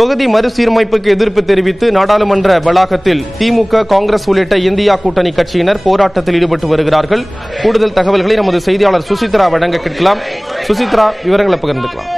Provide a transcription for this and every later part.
தொகுதி மறுசீரமைப்புக்கு எதிர்ப்பு தெரிவித்து நாடாளுமன்ற வளாகத்தில் திமுக காங்கிரஸ் உள்ளிட்ட இந்தியா கூட்டணி கட்சியினர் போராட்டத்தில் ஈடுபட்டு வருகிறார்கள். கூடுதல் தகவல்களை நமது செய்தியாளர் சுசித்ரா வழங்க கேட்கலாம். சுசித்ரா விவரங்களை பகிர்ந்துக்கலாம்.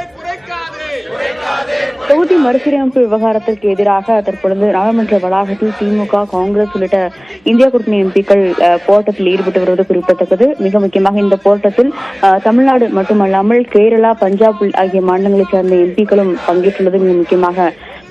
தொகுதி மறுசீரமைப்பு விவகாரத்திற்கு எதிராக தற்பொழுது நாடாளுமன்ற வளாகத்தில் திமுக காங்கிரஸ் உள்ளிட்ட இந்தியா கூட்டணி எம்பிக்கள் அஹ், போராட்டத்தில் ஈடுபட்டு வருவது குறிப்பிடத்தக்கது. மிக முக்கியமாக இந்த போராட்டத்தில் அஹ், தமிழ்நாடு மட்டுமல்லாமல் கேரளா பஞ்சாப் ஆகிய மாநிலங்களைச் சேர்ந்த எம்பிக்களும் பங்கேற்றுள்ளது. மிக முக்கியமாக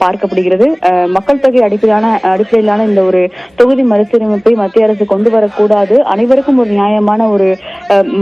பார்க்கப்படுகிறது. மக்கள் தொகை அடிப்படையிலான அடிப்படையிலான இந்த ஒரு தொகுதி மறுசீரமைப்பை மத்திய அரசு கொண்டு வரக்கூடாது. அனைவருக்கும் ஒரு நியாயமான ஒரு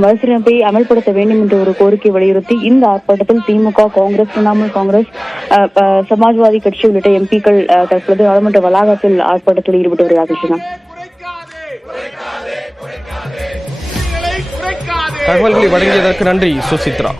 மறுசீரமைப்பை அமல்படுத்த வேண்டும் என்ற ஒரு கோரிக்கை வலியுறுத்தி இந்த ஆர்ப்பாட்டத்தில் திமுக காங்கிரஸ் திரிணாமுல் காங்கிரஸ் அஹ், சமாஜ்வாதி கட்சி உள்ளிட்ட எம்பிக்கள் தற்பொழுது நாடாளுமன்ற வளாகத்தில் ஆர்ப்பாட்டத்தில் ஈடுபட்டு வருகிறார் கிருஷ்ணா. தகவல்களை வழங்கியதற்கு நன்றி சுசித்ரா.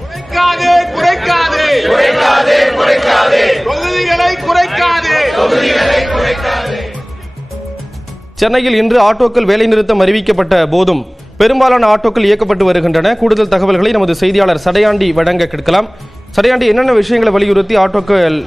சென்னையில் இன்று ஆட்டோக்கள் வேலைநிறுத்தம் அறிவிக்கப்பட்ட போதும் பெரும்பாலான ஆட்டோக்கள் இயக்கப்பட்டு வருகின்றன. கூடுதல் தகவல்களை நமது செய்தியாளர் சடையாண்டி வழங்க கேட்கலாம். சடையாண்டி என்னென்ன விஷயங்களை வலியுறுத்தி ஆட்டோக்கள்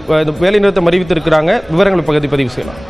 வேலைநிறுத்தம் அறிவித்திருக்கிறாங்க? விவரங்களை பகுதி பதிவு செய்யலாம்.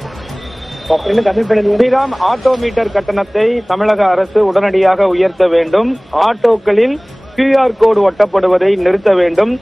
ஸ்ரீராம் ஆட்டோ மீட்டர் கட்டணத்தை தமிழக அரசு உடனடியாக உயர்த்த வேண்டும். ஆட்டோக்களில் கியூஆர் கோடு ஒட்டப்படுவதை நிறுத்த வேண்டும்.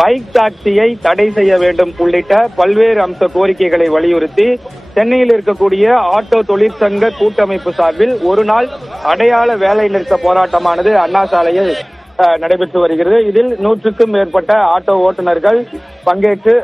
பைக் டாக்ஸியை தடை செய்ய வேண்டும் உள்ளிட்ட பல்வேறு அம்ச கோரிக்கைகளை வலியுறுத்தி சென்னையில் இருக்கக்கூடிய ஆட்டோ தொழிற்சங்க கூட்டமைப்பு சார்பில் ஒரு நாள் அடையாள வேலை நிறுத்த போராட்டமானது அண்ணா சாலையில் நடைபெற்று வருகிறது. இதில் நூற்றுக்கும் மேற்பட்ட ஆட்டோ ஓட்டுநர்கள் பங்கேற்று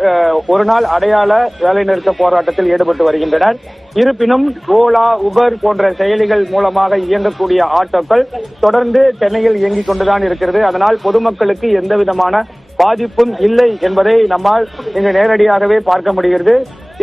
ஒரு நாள் அடையாள வேலைநிறுத்த போராட்டத்தில் ஈடுபட்டு வருகின்றனர். இருப்பினும் ஓலா உபர் போன்ற செயலிகள் மூலமாக இயங்கக்கூடிய ஆட்டோக்கள் தொடர்ந்து சென்னையில் இயங்கிக் கொண்டுதான் இருக்கிறது. அதனால் பொதுமக்களுக்கு எந்த விதமான பாதிப்பும் இல்லை என்பதை நம்மால் இங்கு நேரடியாகவே பார்க்க முடிகிறது.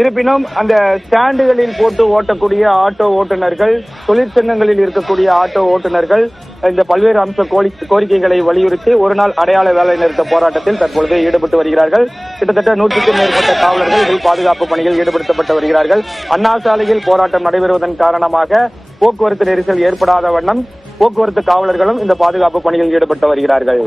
இருப்பினும் அந்த ஸ்டாண்டுகளில் போட்டு ஓட்டக்கூடிய ஆட்டோ ஓட்டுநர்கள் தொழிற்சங்கங்களில் இருக்கக்கூடிய ஆட்டோ ஓட்டுநர்கள் இந்த பல்வேறு அம்ச கோரிக்கைகளை வலியுறுத்தி ஒரு நாள் அடையாள வேலை நிறுத்த போராட்டத்தில் தற்பொழுது ஈடுபட்டு வருகிறார்கள். கிட்டத்தட்ட நூற்றுக்கும் மேற்பட்ட காவலர்கள் இதில் பாதுகாப்பு பணியில் ஈடுபடுத்தப்பட்டு வருகிறார்கள். அண்ணா சாலையில் போராட்டம் நடைபெறுவதன் காரணமாக போக்குவரத்து நெரிசல் ஏற்படாத வண்ணம் போக்குவரத்து காவலர்களும் இந்த பாதுகாப்பு பணியில் ஈடுபட்டு வருகிறார்கள்.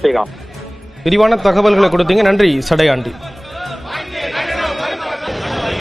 ஸ்ரீகாந்த். விரிவான தகவல்களை கொடுத்தீங்க. நன்றி சடையாண்டி.